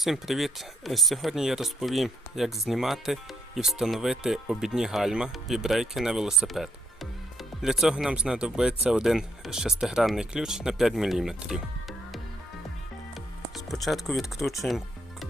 Всім привіт! Сьогодні я розповім, як знімати і встановити обідні гальма вібрейки на велосипед. Для цього нам знадобиться один шестигранний ключ на 5 мм. Спочатку відкручуємо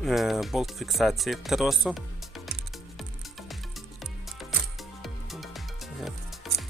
е, болт фіксації тросу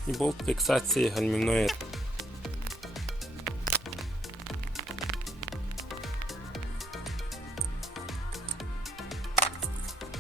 і болт фіксації гальмівної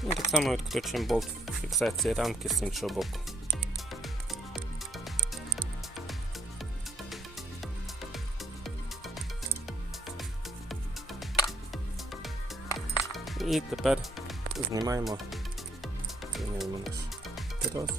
І так само відкручуємо болт фіксації рамки з іншого боку. І тепер знімаємо, наш трос,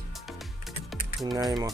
міняємо,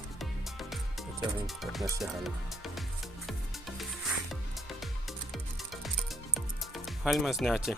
витягуємо наші гальма. Гальма зняті.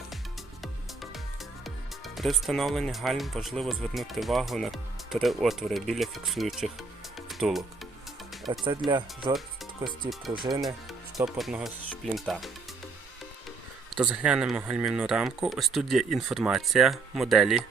При встановленні гальм важливо звернути увагу на три отвори біля фіксуючих втулок. А це для жорсткості пружини стопорного шплінта. Розглянемо гальмівну рамку. Ось тут є інформація моделі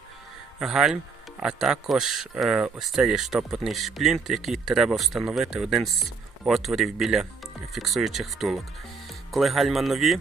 гальм, а також е, ось це є штопорний шплінт, який треба встановити один з отворів біля фіксуючих втулок. Коли гальма нові,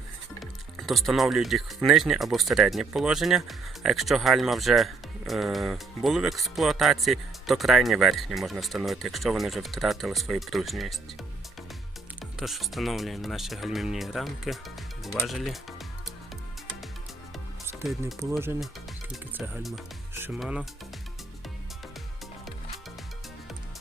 то встановлюють їх в нижнє або в середнє положення. А якщо гальма вже е, були в експлуатації, то крайнє верхнє можна встановити, якщо вони вже втратили свою пружність. Тож встановлюємо наші гальмівні рамки в важелі. Середнє положення, оскільки це гальма Shimano.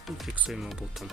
І фіксуємо болтом.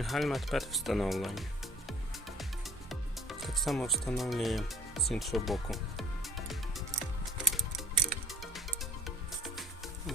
Гальма тепер встановлені. Так само встановлюємо з іншого боку.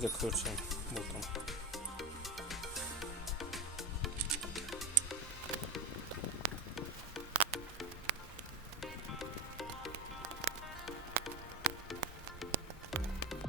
Закручуємо болтом.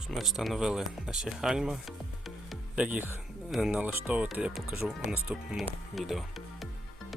Ми встановили наші гальма. Як їх налаштовувати, я покажу у наступному відео.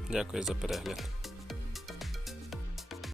Дякую за перегляд.